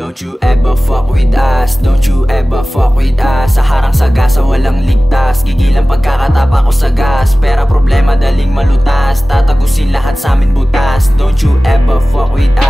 Don't you ever fuck with us. Don't you ever fuck with us. Sa harang sa gasa walang ligtas. Gigilang pagkakatapa ko sa gas. Pera problema daling malutas. Tatagusin lahat sa amin butas. Don't you ever fuck with us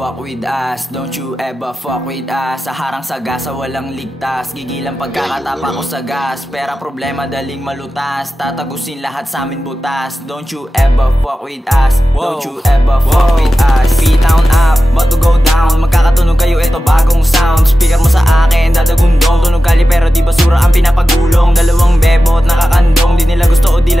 fuck with us. Don't you ever fuck with us. Sa harang sa gasa walang ligtas. Gigilang pagkakatapa ko sa gas. Pera problema daling malutas. Tatagusin lahat sa amin butas. Don't you ever fuck with us. Don't you ever fuck with us. P-Town up, about to go down. Magkakatunog kayo, ito bagong sound. Speaker mo sa akin, dadagundong Tunog kali pero di basura ang pinapagulong. Dalawang bebot, nakakandong. Di nila gusto o dila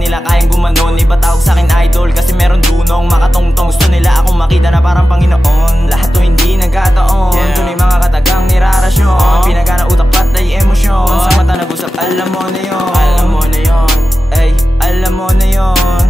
nila kayang gumanon. Iba tawag sa akin idol kasi meron dunong. Makatongtong, gusto nila akong makita na parang Panginoon alam mo na yun. Alam mo na yon Ay, alam mo na yon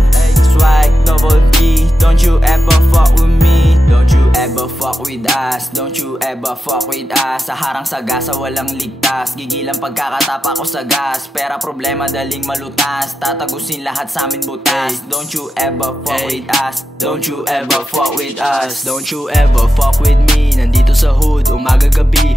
Swag, double G Don't you ever fuck with me. Don't you ever fuck with us. Don't you ever fuck with us. Sa harang sa gasa walang ligtas. Gigilang pagkakatapa ko sa gas. Pera problema daling malutas. Tatagusin lahat sa amin butas. Don't you ever fuck with us. Don't you ever fuck with us. Don't you ever fuck with me. Nandito sa hood, umaga gabi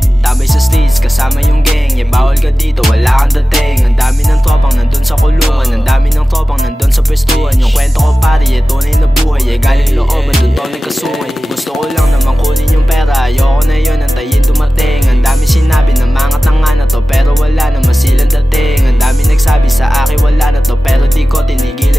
kasama yung gang. Yeah, bawal ka dito, wala kang dating. Ang dami ng tropang nandun sa kulungan Ang dami ng tropang nandun sa pwestuhan. Yung kwento ko pare, eh, tunay na buhay. Eh, galing looban, dun to nagkasungay Gusto ko lang naman kunin yung pera. Ayoko na yun, antayin dumating. Ang dami sinabi na mga tanga na to Pero wala naman silang dating. Ang dami nagsabi sa akin wala na to Pero di ko tinigilan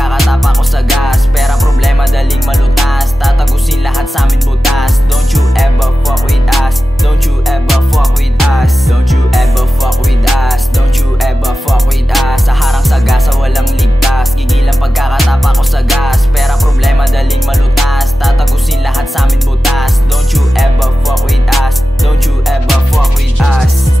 us. Don't you ever fuck with us. Don't you ever fuck with us.